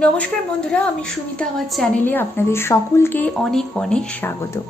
নমস্কার বন্ধুরা, আমি সুমিতা আমার চ্যানেলে আপনাদের সকলকে অনেক অনেক স্বাগত।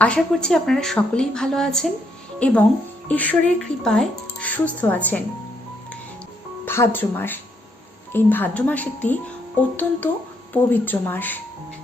আশা করছি আপনারা সকলেই ভালো আছেন এবং ঈশ্বরের কৃপায় সুস্থ আছেন। ভাদ্র মাস। এই ভাদ্র মাস একটি অত্যন্ত পবিত্র মাস।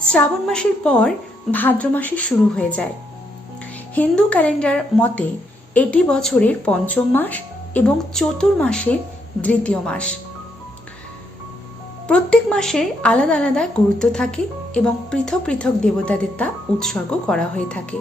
শ্রাবণ মাসের পর ভাদ্র মাসে শুরু হয়ে যায়। হিন্দু ক্যালেন্ডার মতে এটি বছরের পঞ্চম মাস এবং চতুর্মাসের দ্বিতীয় মাস। প্রত্যেক মাসের আলাদা আলাদা গুরুত্ব থাকে এবং পৃথক পৃথক দেবতাদের তা উৎসর্গ করা হয়ে থাকে।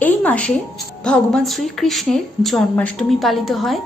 এই মাসে ভগবান শ্রীকৃষ্ণের জন্মাষ্টমী পালিত হয়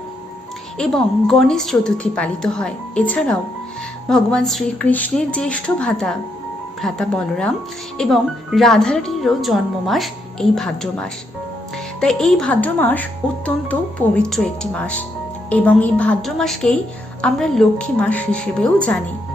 এবং গণেশ চতুর্থী পালিত হয়। এছাড়াও ভগবান শ্রীকৃষ্ণের জ্যেষ্ঠ ভ্রাতা ভ্রাতা বলরাম এবং রাধারানীরও জন্ম মাস এই ভাদ্র মাস। তাই এই ভাদ্র মাস অত্যন্ত পবিত্র একটি মাস এবং এই ভাদ্র মাসকেই আমরা লক্ষ্মী মাস হিসেবেও জানি।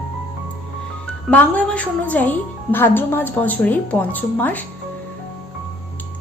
বাংলা মাস অনুযায়ী ভাদ্র মাস বছরের পঞ্চম মাস।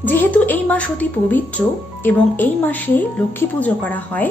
যেহেতু এই মাস অতি পবিত্র এবং এই মাসে লক্ষ্মী পুজো করা হয়,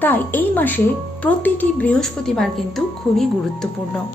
তাই এই মাসে প্রতিটি বৃহস্পতিবার কিন্তু খুবই গুরুত্বপূর্ণ।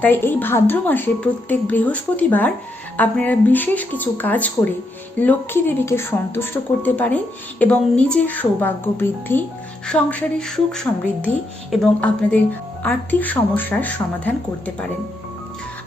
তাই এই ভাদ্র মাসে প্রত্যেক বৃহস্পতিবার আপনারা বিশেষ কিছু কাজ করে লক্ষ্মী দেবীকে সন্তুষ্ট করতে পারেন এবং নিজের সৌভাগ্য বৃদ্ধি, সংসারের সুখ সমৃদ্ধি এবং আপনাদের আর্থিক সমস্যার সমাধান করতে পারেন।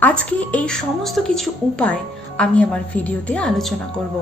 আজকে এই সমস্ত কিছু উপায় আমি আমার ভিডিওতে আলোচনা করব।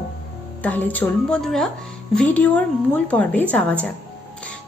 তাহলে চলুন বন্ধুরা, ভিডিওর মূল পর্বে যাওয়া যাক।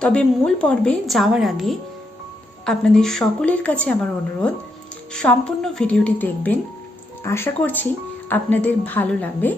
তবে মূল পর্বে যাওয়ার আগে আপনাদের সকলের কাছে আমার অনুরোধ, সম্পূর্ণ ভিডিওটি দেখবেন। আশা করছি আপনাদের ভালো লাগবে।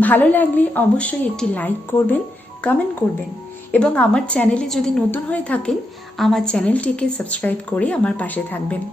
ভালো লাগলে অবশ্যই একটি লাইক করবেন কমেন্ট করবেন। এবং আমার চ্যানেলে যদি নতুন হয়ে থাকেন, আমার চ্যানেলটিকে সাবস্ক্রাইব করে আমার পাশে থাকবেন।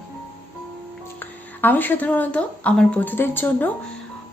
আমি সাধারণত আমার বন্ধুদের জন্য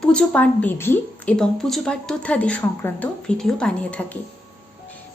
পুজো পাঠ বিধি এবং পুজো পাঠ তথ্যাদি সংক্রান্ত ভিডিও বানিয়ে থাকি।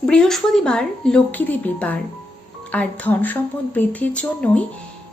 বৃহস্পতিবার লক্ষ্মী দেবীর বার, আর ধন সম্পদ বৃদ্ধির জন্যই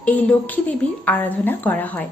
এই লক্ষ্মী দেবীর আরাধনা করা হয়।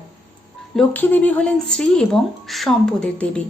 লক্ষ্মী দেবী হলেন শ্রী এবং সম্পদের দেবী।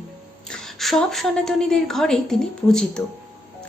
সব সনাতনীদের ঘরে তিনি পূজিত।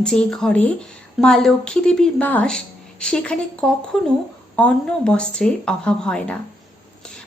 যে ঘরে মা লক্ষ্মী দেবীর বাস, সেখানে কখনো অন্ন বস্ত্রের অভাব হয় না।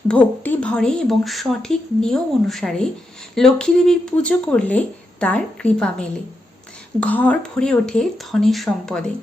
ভক্তি ভরে এবং সঠিক নিয়ম অনুসারে লক্ষ্মী দেবীর পুজো করলে তার কৃপা মেলে। ঘর ভরে ওঠে ধনের সম্পদে।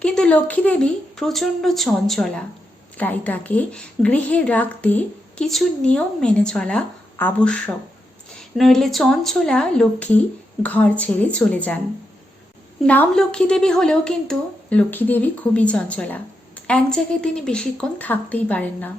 কিন্তু লক্ষ্মী দেবী প্রচণ্ড চঞ্চলা, তাই তাকে গৃহে রাখতে কিছু নিয়ম মেনে চলা আবশ্যক। নইলে চঞ্চলা লক্ষ্মী ঘর ছেড়ে চলে যান। নাম লক্ষ্মী দেবী হলেও কিন্তু লক্ষ্মী দেবী খুবই চঞ্চলা। এক জায়গায় তিনি বেশিক্ষণ থাকতেই পারেন না।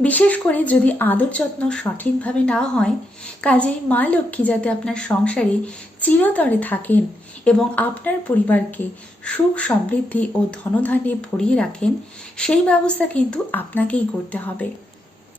বিশেষ করে যদি আদর যত্ন সঠিকভাবে না হয়, কাজেই মা লক্ষ্মী যাতে আপনার সংসারে চিরতরে থাকেন এবং আপনার পরিবারকে সুখ সমৃদ্ধি ও ধনধান্যে ভরিয়ে রাখেন, সেই ব্যবস্থা কিন্তু আপনাকেই করতে হবে।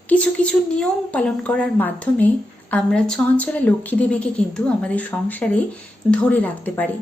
কিছু কিছু নিয়ম পালন করার মাধ্যমে আমরা চঞ্চলা লক্ষ্মী দেবীকে কিন্তু আমাদের সংসারে ধরে রাখতে পারি।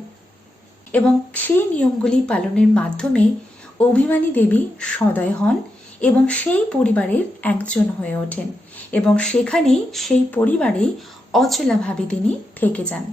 এবং সেই নিয়মগুলি পালনের মাধ্যমে অভিমানী দেবী সদয় হন এবং সেই পরিবারের একজন হয়ে ওঠেন এবং সেখানেই সেই পরিবারেই অচলাভাবে তিনি থেকে যান।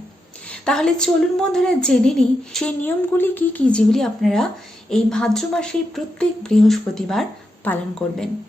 তাহলে চলুন বন্ধুরা, জেনে নিই সেই নিয়মগুলি কি কি যেগুলি আপনারা এই ভাদ্র মাসে প্রত্যেক বৃহস্পতিবার পালন করবেন।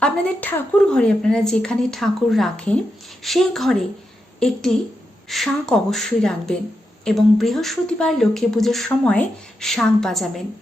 আপনাদের ঠাকুর ঘরে আপনারা যেখানে ঠাকুর রাখেন, সেই ঘরে একটি শাঁখ অবশ্যই রাখবেন। এবং বৃহস্পতিবার লক্ষ্মী পুজোর সময় শাঁখ বাজাবেন।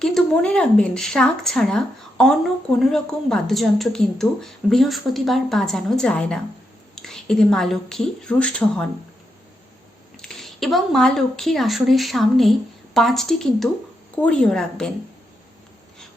কিন্তু মনে রাখবেন, শাঁখ ছাড়া অন্য কোনো রকম বাদ্যযন্ত্র কিন্তু বৃহস্পতিবার বাজানো যায় না। এতে মা লক্ষ্মী রুষ্ট হন। এবং মা লক্ষ্মীর আসনের সামনেই পাঁচটি কিন্তু কড়িও রাখবেন।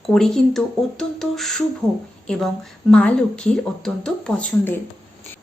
কড়ি কিন্তু অত্যন্ত শুভ এবং মা লক্ষ্মীর অত্যন্ত পছন্দের।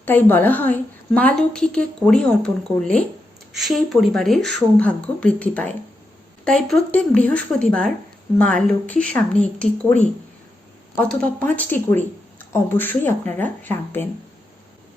তাই বলা হয়, মা লক্ষ্মীকে কড়ি অর্পণ করলে সেই পরিবারের সৌভাগ্য বৃদ্ধি পায়। তাই প্রত্যেক বৃহস্পতিবার মা লক্ষ্মীর সামনে একটি কড়ি অথবা পাঁচটি কড়ি অবশ্যই আপনারা রাখবেন।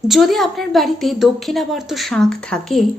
যদি আপনার বাড়িতে দক্ষিণাবর্ত শাঁখ থাকে,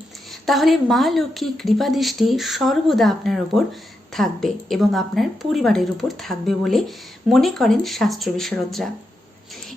তাহলে মা লক্ষ্মীর কৃপাদৃষ্টি সর্বদা আপনার ওপর থাকবে এবং আপনার পরিবারের উপর থাকবে বলে মনে করেন শাস্ত্র বিশারদরা।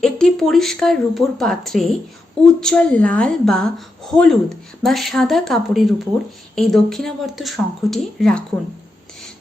একটি পরিষ্কার রূপোর পাত্রে উজ্জ্বল লাল বা হলুদ বা সাদা কাপড়ের উপর এই দক্ষিণাবর্ত শঙ্খটি রাখুন।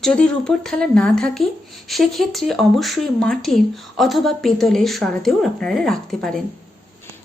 যদি রূপোর থালা না থাকে, সেক্ষেত্রে অবশ্যই মাটির অথবা পেতলের সরাতেও আপনারা রাখতে পারেন।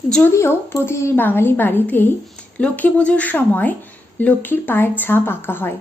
যদিও প্রতিদিন বাঙালি বাড়িতেই লক্ষ্মী পুজোর সময় লক্ষ্মীর পায়ের ছাপ আঁকা হয়।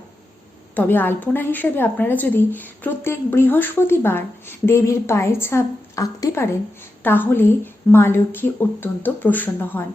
তবে আলপনা হিসেবে আপনারা যদি প্রত্যেক বৃহস্পতিবার দেবীর পায়ের ছাপ আঁকতে পারেন, তাহলে মা লক্ষ্মী অত্যন্ত প্রসন্ন হন।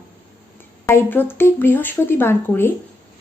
তাই প্রত্যেক বৃহস্পতিবার করে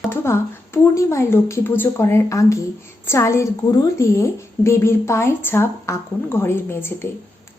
অথবা পূর্ণিমায় লক্ষ্মী পুজো করার আগে চালের গুঁড়ো দিয়ে দেবীর পায়ের ছাপ আঁকুন ঘরের মেঝেতে।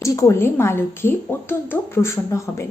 এটি করলে মা লক্ষ্মী অত্যন্ত প্রসন্ন হবেন।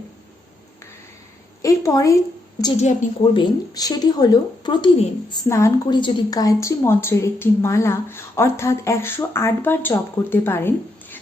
এরপরে যেটি আপনি করবেন, সেটি হলো প্রতিদিন স্নান করে যদি গায়ত্রী মন্ত্রের একটি মালা অর্থাৎ একশো আটবার জপ করতে পারেন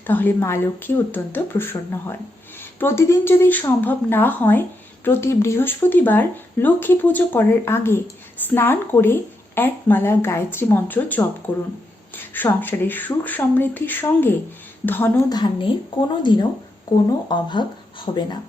তাহলে মা লক্ষ্মী অত্যন্ত প্রসন্ন হন। প্রতিদিন যদি সম্ভব না হয়, প্রতি বৃহস্পতিবার লক্ষ্মী পুজো করার আগে স্নান করে এক মালা গায়ত্রী মন্ত্র জপ করুন। সংসারের সুখ সমৃদ্ধির সঙ্গে ধন ধান্যের কোনো দিনও কোনো অভাব হবে না।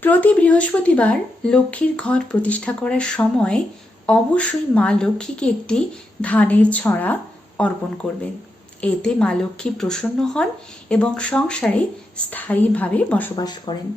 প্রতি বৃহস্পতিবার লক্ষ্মীর ঘর প্রতিষ্ঠা করার সময় অবশ্যই মা লক্ষ্মীকে একটি ধানের ছড়া অর্পণ করবেন। এতে মা লক্ষ্মী প্রসন্ন হন এবং সংসারে স্থায়ীভাবে বসবাস করেন।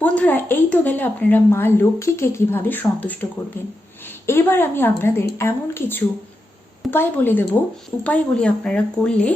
বন্ধুরা, এই তো গেলে আপনারা মা লক্ষ্মীকে কীভাবে সন্তুষ্ট করবেন। এবার আমি আপনাদের এমন কিছু উপায় বলে দেব। উপায়গুলি আপনারা করলে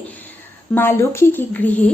মা লক্ষ্মীকে গৃহে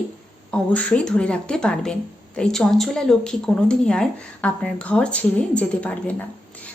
অবশ্যই ধরে রাখতে পারবেন। তাই চঞ্চলা লক্ষ্মী কোনোদিনই আর আপনার ঘর ছেড়ে যেতে পারবে না।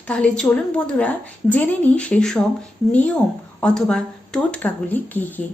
তাহলে চলুন বন্ধুরা, জেনে নিই সেই সব নিয়ম অথবা টোটকাগুলি কী কী?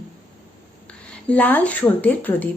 লাল সলতের প্রদীপ।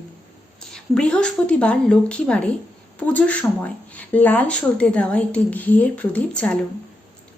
বৃহস্পতিবার লক্ষ্মীবারে পুজোর সময় লাল সলতে দেওয়া একটি ঘিয়ের প্রদীপ জ্বালুন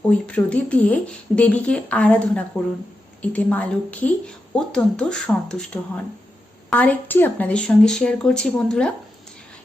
ওই প্রদীপ দিয়ে দেবীকে আরাধনা করুন। এতে মা লক্ষ্মী অত্যন্ত সন্তুষ্ট হন। আরেকটি আপনাদের সঙ্গে শেয়ার করছি বন্ধুরা।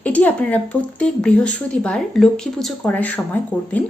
এটি আপনারা প্রত্যেক বৃহস্পতিবার লক্ষ্মী পুজো করার সময় করবেন।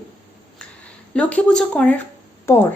লক্ষ্মী পুজো করার পর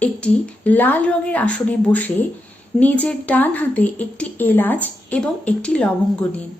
একটি লাল রঙের আসনে বসে নিজের ডান হাতে একটি এলাচ এবং একটি লবঙ্গ নিন।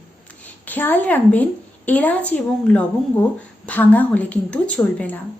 খেয়াল রাখবেন, এলাচ এবং লবঙ্গ ভাঙা হলে কিন্তু চলবে না।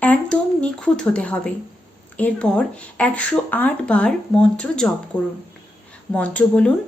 একদম নিখুঁত হতে হবে। এরপর একশো আট বার মন্ত্র জপ করুন। মন্ত্র বলুন,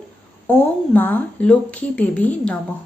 ওম মা লক্ষ্মী দেবী নমঃ।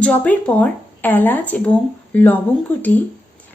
জপের পর এলাচ এবং লবঙ্গটি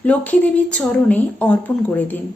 লক্ষ্মী দেবীর চরণে অর্পণ করে দিন।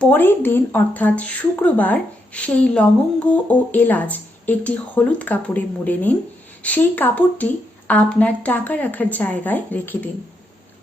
পরের দিন, অর্থাৎ শুক্রবার, সেই লবঙ্গ ও এলাচ একটি হলুদ কাপড়ে মুড়ে নিন। সেই কাপড়টি আপনার টাকা রাখার জায়গায় রেখে দিন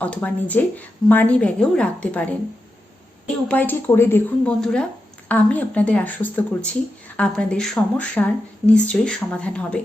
অথবা নিজের মানি ব্যাগেও রাখতে পারেন। এই উপায়টি করে দেখুন বন্ধুরা, আমি আপনাদের আশ্বস্ত করছি আপনাদের সমস্যার নিশ্চয়ই সমাধান হবে।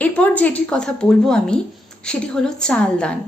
এরপর যেটির কথা বলব আমি, সেটি হলো চাল দান।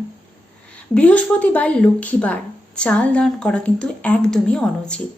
বৃহস্পতিবার লক্ষ্মীবার চাল দান করা কিন্তু একদমই অনুচিত।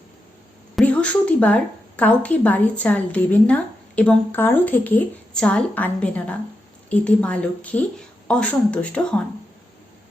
বৃহস্পতিবার কাউকে বাড়ির চাল দেবেন না এবং কারও থেকে চাল আনবেন না। এতে মা লক্ষ্মী অসন্তুষ্ট হন।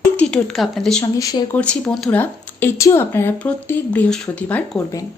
একটি টোটকা আপনাদের সঙ্গে শেয়ার করছি বন্ধুরা, এটিও আপনারা প্রত্যেক বৃহস্পতিবার করবেন।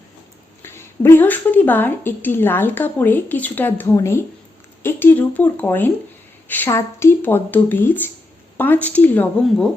বৃহস্পতিবার একটি লাল কাপড়ে কিছুটা ধনে, একটি রূপোর কয়েন, সাতটি পদ্ম বীজ পাঁচটি লবঙ্গ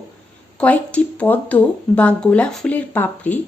কয়েকটি পদ্ম বা গোলাপ ফুলের পাপড়ি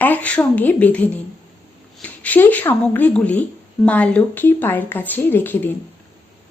একসঙ্গে বেঁধে নিন। সেই সামগ্রীগুলি মা লক্ষ্মীর পায়ের কাছে রেখে দিন।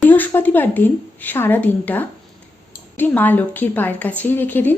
বৃহস্পতিবার দিন সারা দিনটা মা লক্ষ্মীর পায়ের কাছেই রেখে দিন।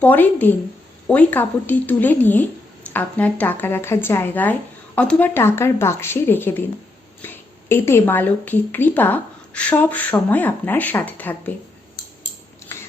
পরের দিন ওই কাপড়টি তুলে নিয়ে আপনার টাকা রাখার জায়গায় অথবা টাকার বাক্সে রেখে দিন। এতে মা লক্ষ্মীর কৃপা সব সময় আপনার সাথে থাকবে।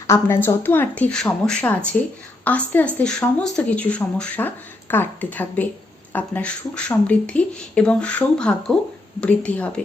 আপনার যত আর্থিক সমস্যা আছে, আস্তে আস্তে সমস্ত কিছু সমস্যা কাটতে থাকবে। আপনার সুখ সমৃদ্ধি এবং সৌভাগ্য বৃদ্ধি হবে।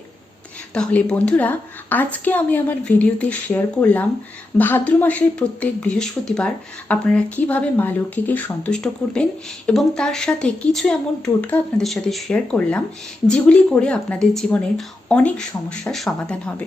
তাহলে বন্ধুরা, আজকে আমি আমার ভিডিওতে শেয়ার করলাম, ভাদ্র মাসের প্রত্যেক বৃহস্পতিবার আপনারা কীভাবে মা লক্ষ্মীকে সন্তুষ্ট করবেন এবং তার সাথে কিছু এমন টোটকা আপনাদের সাথে শেয়ার করলাম, যেগুলি করে আপনাদের জীবনের অনেক সমস্যার সমাধান হবে।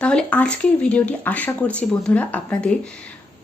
তাহলে আজকের ভিডিওটি আশা করছি বন্ধুরা আপনাদের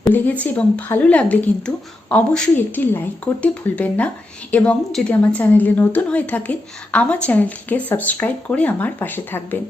লেগেছে এবং ভালো লাগলে কিন্তু অবশ্যই একটি লাইক করতে ভুলবেন না এবং যদি আমার চ্যানেলে নতুন হয়ে থাকেন, আমার চ্যানেলটিকে সাবস্ক্রাইব করে আমার পাশে থাকবেন।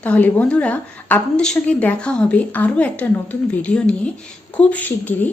তাহলে বন্ধুরা, আপনাদের সঙ্গে দেখা হবে আরও একটা নতুন ভিডিও নিয়ে খুব শিগগিরই।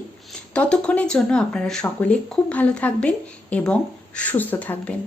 ততক্ষণের জন্য আপনারা সকলে খুব ভালো থাকবেন এবং সুস্থ থাকবেন।